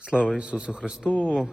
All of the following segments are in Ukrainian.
Слава Ісусу Христу,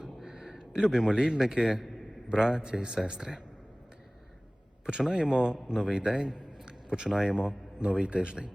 любі молільники, браття і сестри. Починаємо новий день, починаємо новий тиждень.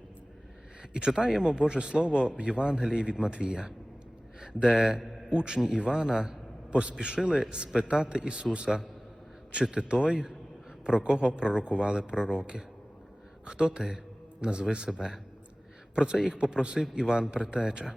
І читаємо Боже Слово в Євангелії від Матвія, де учні Івана поспішили спитати Ісуса, чи ти той, про кого пророкували пророки? Хто ти? Назви себе. Про це їх попросив Іван Претеча,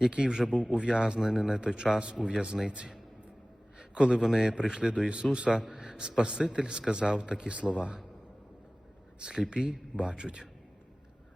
який вже був ув'язнений на той час у в'язниці. Коли вони прийшли до Ісуса, Спаситель сказав такі слова: Сліпі бачать,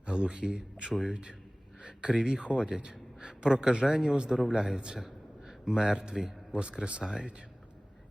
глухі чують, криві ходять, прокажені оздоровляються, мертві воскресають.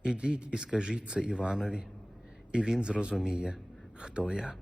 Ідіть і скажіть це Іванові, і він зрозуміє, хто я.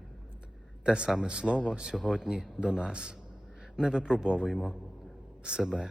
Те саме слово сьогодні до нас. Не випробовуймо себе,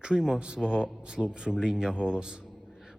чуймо свого слуг сумління голос.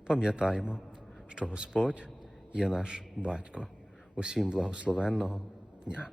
Пам'ятаймо, що Господь є наш батько. Усім благословенного дня.